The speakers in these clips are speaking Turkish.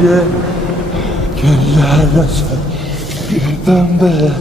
gece açar bir pembe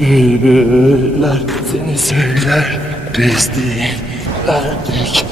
Bülbüller seni söyler Biz değillerdik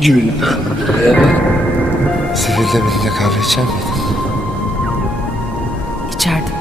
Gül pembe Sevil'le birlikte kahve içer miydin? İçerdim.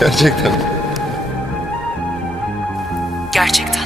Gerçekten mi? Gerçekten.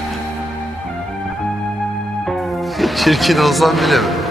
Çirkin olsam bile mi?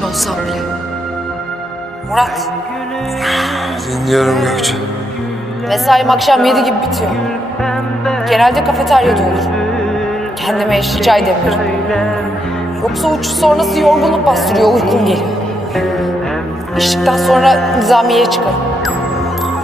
Çirkin olsam bile. Murat. Dinliyorum Gökçe. Mesaim akşam 7 gibi bitiyor. Genelde kafeteryada olur. Kendime eşli çay demlerim. Yoksa uçuş sonrası yorgunluk bastırıyor, uykum geliyor. İşlikten sonra nizamiyeye çıkarım.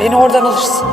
Beni oradan alırsın.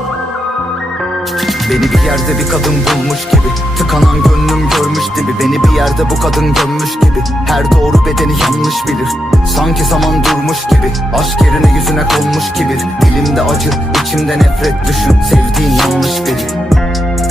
Beni bir yerde bir kadın bulmuş gibi. Tıkanan gönlüm görmüş dibi. Beni bir yerde bu kadın gömmüş gibi. Her doğru bedeni yanlış bilir. Sanki zaman durmuş gibi. Aşk yerine yüzüne konmuş kibir Dilimde acı, içimde nefret düşün. Sevdiğin yanlış biri.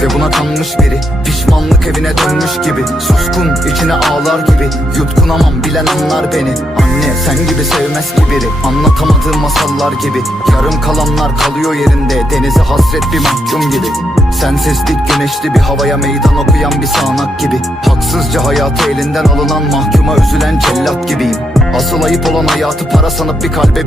Ve buna kanmış biri. Pişmanlık evine dönmüş gibi. Suskun içine ağlar gibi. Yutkunamam bilen anlar beni. Anne sen gibi sevmez ki biri. Anlatamadığım masallar gibi. Yarım kalanlar kalıyor yerinde. Denize hasret bir mahkum gibi. Sensizlik güneşli bir havaya meydan okuyan bir sağanak gibi. Haksızca hayatı elinden alınan mahkuma üzülen cellat gibiyim. Asıl ayıp olan hayatı para sanıp bir kalbe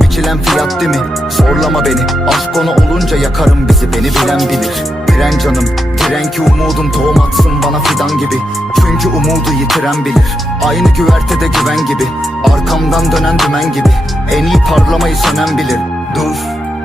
biçilen fiyat değil mi? Zorlama beni. Aşk konu olunca yakarım bizi. Beni bilen bilir. Diren canım Diren ki umudum tohum atsın bana fidan gibi. Çünkü umudu yitiren bilir. Aynı güvertede güven gibi. Arkamdan dönen dümen gibi. En iyi parlamayı sönen bilir. Dur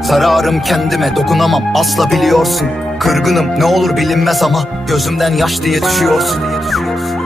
Zararım kendime dokunamam. Asla biliyorsun. Kırgınım ne olur bilinmez ama Gözümden yaş diye düşüyorsun. Arayacak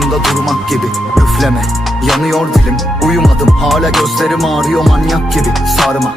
başında durmak gibi. Üfleme, yanıyor dilim. Uyumadım hala gözlerim ağrıyor manyak gibi. Sarma,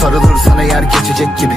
sarılırsan eğer geçecek gibi.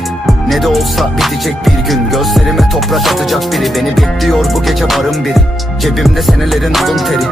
Ne de olsa bitecek bir gün. Gözlerime toprak atacak biri. Beni bekliyor bu gece varım biri. Cebimde senelerin alın teri.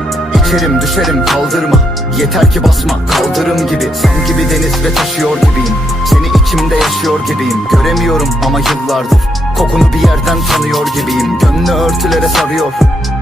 İçerim düşerim kaldırma. Yeter ki basma kaldırım gibi. Sanki bir deniz ve taşıyor gibiyim. Seni içimde yaşıyor gibiyim. Göremiyorum ama yıllardır. Kokunu bir yerden tanıyor gibiyim. Gönlü örtülere sarıyor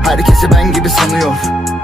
Herkesi ben gibi sanıyor.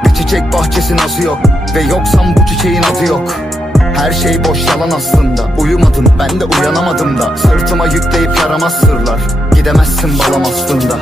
Bir çiçek bahçesi nazı yok? Ve yoksam bu çiçeğin adı yok. Her şey boş yalan aslında. Uyumadın ben de uyanamadım da. Sırtıma yükleyip yaramaz sırlar. Gidemezsin balam aslında.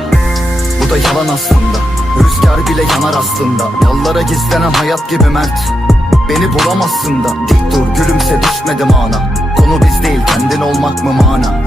Bu da yalan aslında. Rüzgar bile yanar aslında. Yallara gizlenen hayat gibi mert. Beni bulamazsın da. Dik dur gülümse düşmedim ana. Konu biz değil kendin olmak mı mana?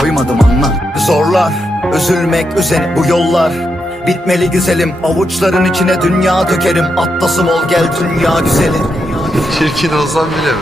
Doymadım anla. Zorlar üzülmek üzeni bu yollar Bitmeli güzelim avuçların içine dünya dökerim Atlasım ol gel dünya güzeli Çirkin olsam bile mi?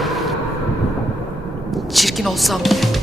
Çirkin olsam bile.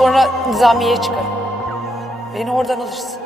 Sonra nizamiyeye çıkarım. Beni oradan alırsın.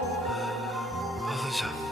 Alacağım.